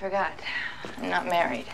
forgot. I'm not married.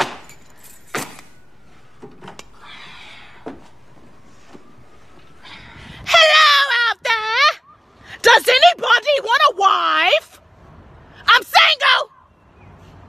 Hello out there! Does anybody want a wife? I'm single!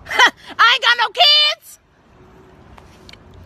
I ain't got no kids!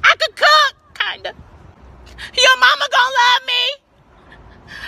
I could cook, kinda. Your mama gonna love me!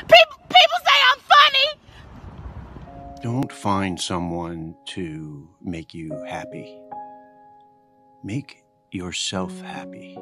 People, people say I'm funny! Don't find someone to make you happy. Make yourself happy.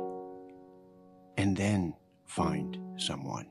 And then find someone.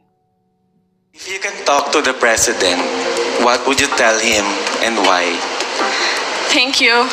If you can talk to the president, what would you tell him and why? Thank you.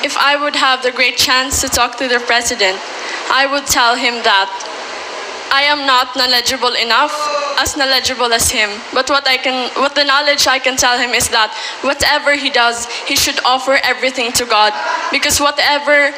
If I would have the great chance to talk to the president, I would tell him that I am not knowledgeable enough, as knowledgeable as him. But what I can, what the knowledge I can tell him is that whatever he does, he should offer everything to God, because whatever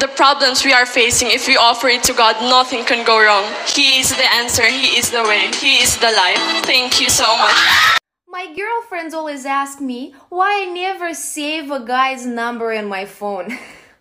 the problems we are facing, if we offer it to God, nothing can go wrong. He is the answer. He is the way. He is the life. Thank you so much. My girlfriends always ask me why I never save a guy's number in my phone.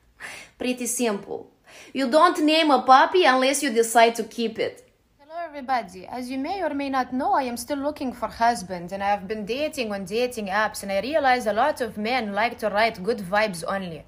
Pretty simple. You don't name a puppy unless you decide to keep it. Hello, everybody. As you may or may not know, I am still looking for husband, and I have been dating on dating apps, and I realize a lot of men like to write good vibes only.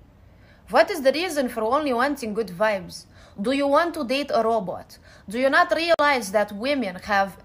What is the reason for only wanting good vibes? Do you want to date a robot? Do you not realize that women have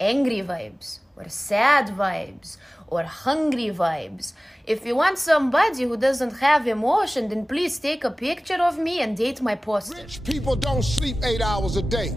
angry vibes, or sad vibes, or hungry vibes? If you want somebody who doesn't have emotion, then please take a picture of me and date my poster. Rich people don't sleep eight hours a day.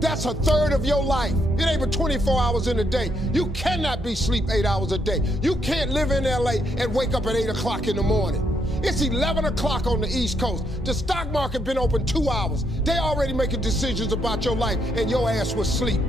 That's a third of your life. It ain't but 24 hours in a day. You cannot be sleep eight hours a day. You can't live in LA and wake up at 8 o'clock in the morning. It's 11 o'clock on the East Coast. The stock market been open two hours. They already making decisions about your life, and your ass was sleep.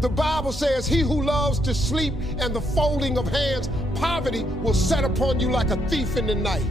The Bible says, He who loves to sleep and the folding of hands, poverty will set upon you like a thief in the night.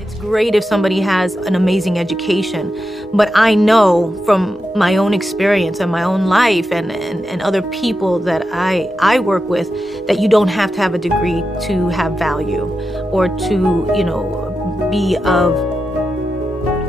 It's great if somebody has an amazing education, but I know from my own experience and my own life and, and, and other people that I, I work with that you don't have to have a degree to have value or to, you know, be of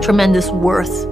tremendous worth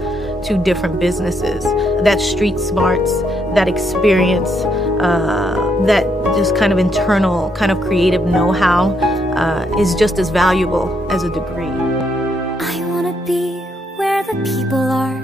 to different businesses. That street smarts, that experience, uh, that just kind of internal, kind of creative know how uh, is just as valuable as a degree. I wanna be where the people are.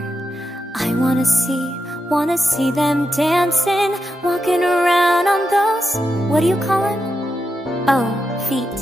I wanna see, wanna see them dancing, walking around on those, what do you call them? Oh, feet.